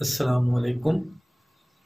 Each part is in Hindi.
असलकुम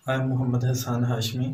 आई मोहम्मद हसान हाशमी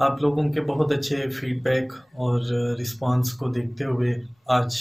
आप लोगों के बहुत अच्छे फीडबैक और रिस्पांस को देखते हुए आज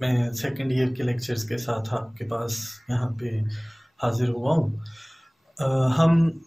मैं सेकेंड ईयर के लेक्चर्स के साथ आपके पास यहाँ पे हाज़िर हुआ हूँ। हम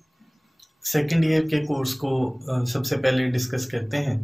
सेकेंड ईयर के कोर्स को आ, सबसे पहले डिस्कस करते हैं।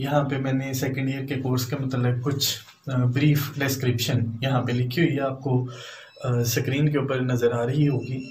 यहाँ पे मैंने सेकेंड ईयर के कोर्स के मतलब कुछ ब्रीफ डिस्क्रिप्शन यहाँ पे लिखी हुई है। आपको स्क्रीन के ऊपर नज़र आ रही होगी।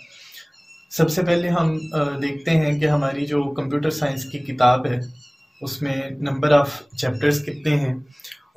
सबसे पहले हम देखते हैं कि हमारी जो कंप्यूटर साइंस की किताब है उसमें नंबर ऑफ़ चैप्टर्स कितने हैं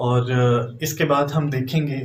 और इसके बाद हम देखेंगे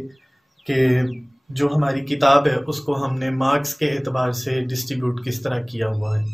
कि जो हमारी किताब है उसको हमने मार्क्स के एतबार से डिस्ट्रीब्यूट किस तरह किया हुआ है।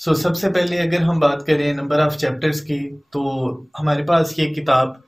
सो so, सबसे पहले अगर हम बात करें नंबर ऑफ़ चैप्टर्स की तो हमारे पास ये किताब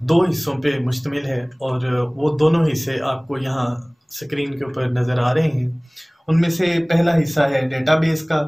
दो हिस्सों पे मुश्तमिल है और वो दोनों हिस्से आपको यहाँ स्क्रीन के ऊपर नज़र आ रहे हैं। उनमें से पहला हिस्सा है डेटाबेस का,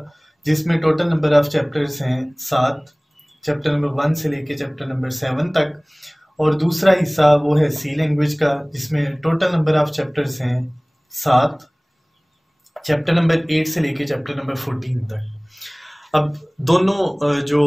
जिसमें टोटल नंबर ऑफ़ चैप्टर्स हैं सात चैप्टर नंबर वन से लेके चैप्टर नंबर सेवन तक। और दूसरा हिस्सा वो है सी लैंग्वेज का, जिसमें टोटल नंबर ऑफ़ चैप्टर्स हैं सात चैप्टर नंबर एट से लेके चैप्टर नंबर फोर्टीन तक। अब दोनों जो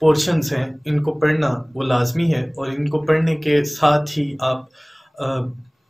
पोर्शंस हैं, इनको पढ़ना वो लाजमी है, और इनको पढ़ने के साथ ही आप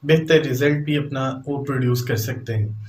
बेहतर रिज़ल्ट भी अपना वो प्रोड्यूस कर सकते हैं।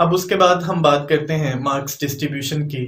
अब उसके बाद हम बात करते हैं मार्क्स डिस्ट्रीब्यूशन की।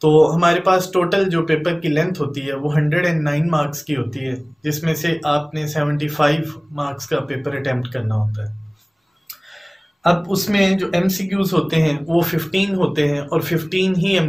तो हमारे पास टोटल जो पेपर की लेंथ होती है, वो 109 मार्क्स की होती है, जिसमें से आपने 75 मार्क्स का पेपर अटैम्प्ट करना होता है। अब उसमें जो एम होते हैं, वो 15 होते हैं और 15 ही एम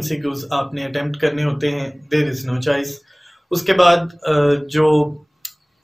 आपने अटैम्प्ट करने होते हैं देर इज़ नो चॉइस उसके बाद जो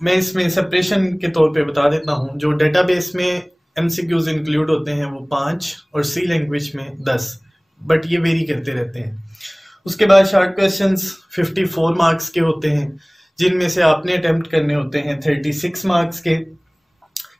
मैं इसमें सेपरेशन के तौर पे बता देता हूँ। जो डेटाबेस में एम इंक्लूड होते हैं, वो पाँच और सी लैंग्वेज में दस। बट ये वेरी करते रहते हैं। उसके बाद short question fifty four marks के होते हैं। जिनमें से आपने अटेम्प्ट करने होते हैं थर्टी सिक्स मार्क्स के।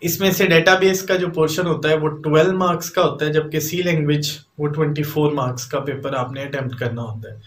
इसमें से डेटाबेस का जो पोर्शन होता है, वो ट्वेल्व मार्क्स का होता है, जबकि सी लैंग्वेज वो ट्वेंटी फोर मार्क्स का पेपर आपने अटेम्प्ट करना होता है।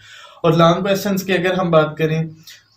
और लॉन्ग क्वेश्चन की अगर हम बात करें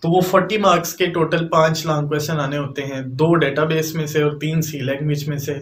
तो वो फोर्टी मार्क्स के टोटल पाँच लॉन्ग क्वेश्चन आने होते हैं। दो डेटाबेस में से और तीन सी लैंग्वेज में से।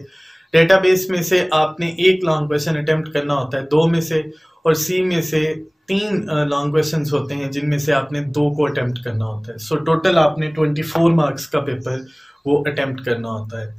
डेटाबेस में से आपने एक लॉन्ग क्वेश्चन अटेम्प्ट करना होता है दो में से और सी में से तीन लॉन्ग क्वेश्चन होते हैं जिनमें से आपने दो को अटेम्प्ट करना होता है। सो so, टोटल आपने ट्वेंटी फोर मार्क्स का पेपर वो अटेम्प्ट करना होता है।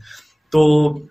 तो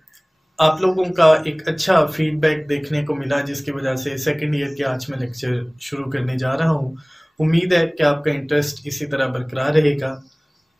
आप लोगों का एक अच्छा फीडबैक देखने को मिला जिसकी वजह से सेकेंड ईयर के आज मैं लेक्चर शुरू करने जा रहा हूँ। उम्मीद है कि आपका इंटरेस्ट इसी तरह बरकरार रहेगा।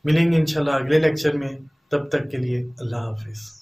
मिलेंगे इंशाल्लाह अगले लेक्चर में। तब तक के लिए अल्लाह हाफिज़।